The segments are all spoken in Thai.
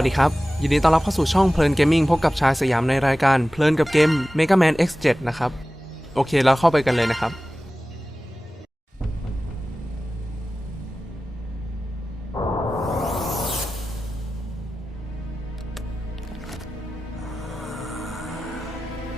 สวัสดีครับ ยินดีต้อนรับเข้าสู่ช่องเพลินเกมมิ่งพบกับชายสยามในรายการเพลินกับเกม Mega Man X7 นะครับ โอเคแล้วเข้าไปกันเลยนะครับ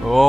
โอ้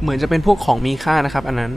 เหมือนจะเป็นพวกของมีค่านะครับอันนั้น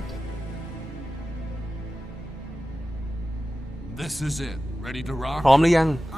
This is it. Ready to rock? พร้อมหรือยัง I'm always ready.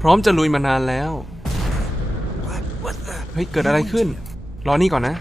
พร้อมจะลุยมานานแล้ว What, what the? เฮ้ย เกิดอะไรขึ้น รอนี่ก่อนนะ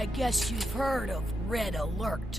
I guess you've heard of Red Alert.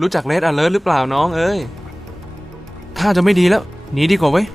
รู้จักเลดอ l e r t หรือเปล่าน้องเอ้ย ถ้าจะไม่ดีแล้ว หนีดีกว่าเว้ย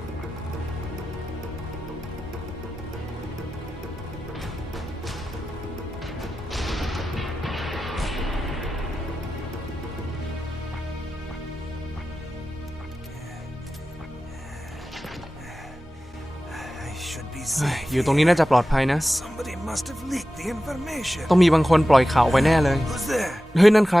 อยู่ตรงนี้น่าจะปลอดภัยนะ Somebody must have leaked the information. ต้องมีบางคนปล่อยข่าวไปแน่เลย Who's there? เฮ้ย นั่นใคร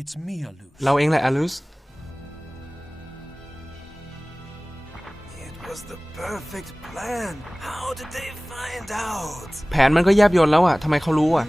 It's me, Alus. เราเองแหละอลูส It was the perfect plan. How did they find out? แผนมันก็แยบยนแล้วอะทำไมเขารู้อะ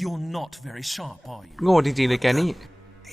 You're not very sharp, are you? โง่จริงๆเลยแกนี่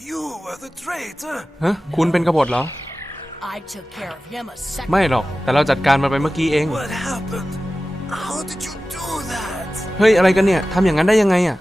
You were the traitor. ฮะคุณเป็นกบฏเหรอ I took care of him a second ไม่หรอก แต่เราจัดการมันไปเมื่อกี้เอง What happened? How did you do that? เฮ้ย อะไรกันเนี่ยทำอย่างนั้นได้ยังไงอะ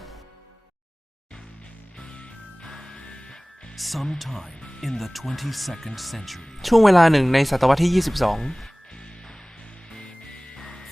Sometime in the 22nd century, ช่วงเวลาหนึ่งในศตวรรษที่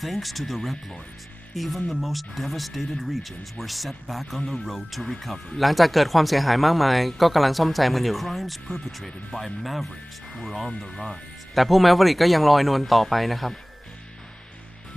thanks to the Reploids, even the most devastated regions were set back on the road to recovery. 22หลังจากเกิดความเสียหายมากมาย ก็กำลังซ่อมแซมกันอ The ยู่ crimes perpetrated by Mavericks were on the rise. แต่พวกแมวริกก็ยังลอยนวลต่อไปนะครับ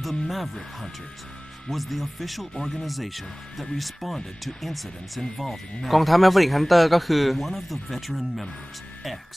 The Maverick Hunters was the official organization that responded to incidents involving กอง Mavericks. ทัพแมวริกฮันเตอร์ก็คือ One of the veteran members, X,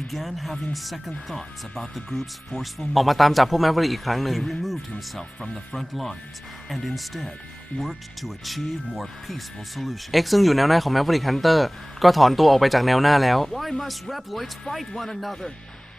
began having second thoughts about the group's forceful ออกมาตามจับพวกแมวริกอีกครั้งหนึ่ง He removed himself from the front lines and instead worked to achieve more peaceful solutions. X ซึ่งอยู่แนวหน้าของแมวริกฮันเตอร์ก็ถอนตัวออกไปจากแนวหน้าแล้ว Why must Reploids fight one another?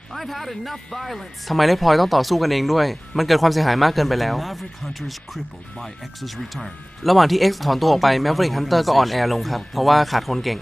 I've had enough violence. ทำไมเลดพลอยต้องต่อสู้กันเองด้วย มันเกิดความเสียหายมากเกินไปแล้ว The Maverick Hunters crippled by X's retirement, ระหว่างที่ X ถอนตัวออกไปแมวริกฮันเตอร์ก็อ่อนแอลงครับ เพราะว่าขาดคนเก่ง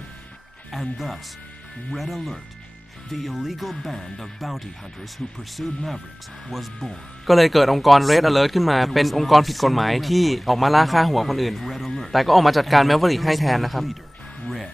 and thus Red Alert, the illegal band of bounty hunters who pursued Mavericks, was born. ก็เลยเกิดองค์กร Red Alert ขึ้นมา เป็นองค์กรผิดกฎหมายที่ออกมาล่าฆ่าหัวคนอื่น Red Alert, แต่ก็ออกมาจัดการ and แมวริกให้แทน charismatic นะครับ leader, Red.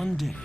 One day,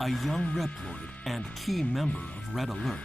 a young Reploid and key member of Red Alert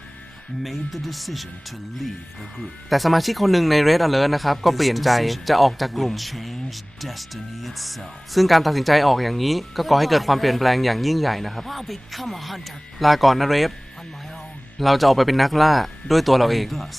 made the decision to leave the group. แต่สมาชิกคนหนึ่งใน Red Alert นะครับ ก็เปลี่ยนใจจะออกจากกลุ่ม would change destiny itself. ซึ่งการตัดสินใจออกอย่างนี้ ก็ก่อให้เกิดความเปลี่ยนแปลงอย่างยิ่งใหญ่นะครับ I'll become a hunter ลาก่อนนะเรฟ on my own. เราจะออกไปเป็นนักล่าด้วยตัวเราเอง And thus,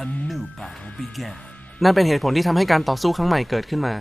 a new battle began. นั่นเป็นเหตุผลที่ทำให้การต่อสู้ครั้งใหม่เกิดขึ้นมา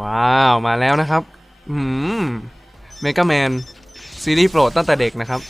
ว้าว มาแล้วนะครับ อืมเมกาแมน ซีรีส์โปรดตั้งแต่เด็กนะครับ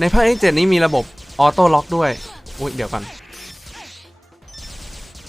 ในภาค X7 นี้มีระบบออโต้ล็อกด้วย อุ้ยเดี๋ยวก่อน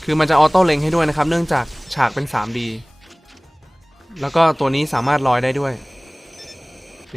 คือมันจะออโต้เล็งให้ด้วยนะครับ เนื่องจากฉากเป็น 3D แล้วก็ตัวนี้สามารถลอยได้ด้วย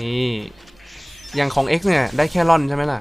นี่อย่างของ X เนี่ย ได้แค่ล่อนใช่ไหมล่ะ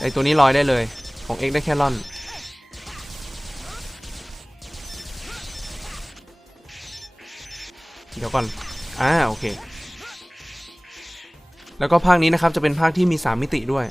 ไอตัวนี้ลอยได้เลย ของ X ได้แค่ล่อน เดี๋ยวก่อน อ่า โอเค แล้วก็ภาคนี้นะครับ จะเป็นภาคที่มี 3 มิติด้วย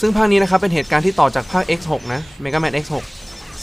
ซึ่งภาคนี้นะครับ เป็นเหตุการณ์ที่ต่อจากภาค X6 นะ Mega Man X6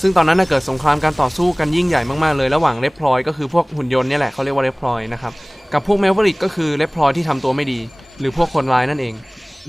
ซึ่งตอนนั้นเกิดสงครามการต่อสู้กันยิ่งใหญ่มากๆเลย ระหว่างเรปพลอยก็คือพวกหุ่นยนต์นี่แหละเขาเรียกว่าเรปพลอยนะครับ กับพวกแมวริกก็คือเรปพลอยที่ทำตัวไม่ดี หรือพวกคนร้ายนั่นเอง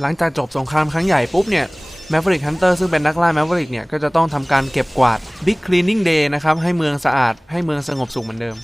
หลังจากจบสงครามครั้งใหญ่ปุ๊บเนี่ย Maverick Hunter ซึ่งเป็นนักล่า Maverick เนี่ยก็จะต้องทำการเก็บกวาด Big Cleaning Day นะครับให้เมืองสะอาดให้เมืองสงบสุขเหมือนเดิม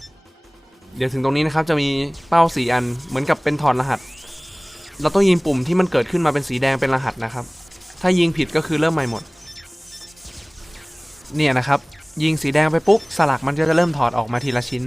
เดี๋ยวถึงตรงนี้นะครับจะมีเป้าสีอันเหมือนกับเป็นถอดรหัส เราต้องยิงปุ่มที่มันเกิดขึ้นมาเป็นสีแดงเป็นรหัสนะครับ ถ้ายิงผิดก็คือเริ่มใหม่หมด เนี่ยนะครับ ยิงสีแดงไปปุ๊บสลักมันก็จะเริ่มถอดออกมาทีละชิ้น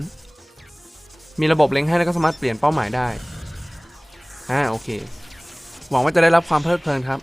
มีระบบเล็งให้แล้วก็สามารถเปลี่ยนเป้าหมายได้อ่าโอเค หวังว่าจะได้รับความเพลิดเพลินครับ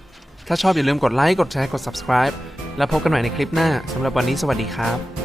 ถ้าชอบอย่าลืมกดไลค์ กดแชร์ กด subscribe แล้วพบกันใหม่ในคลิปหน้าสำหรับวันนี้สวัสดีครับ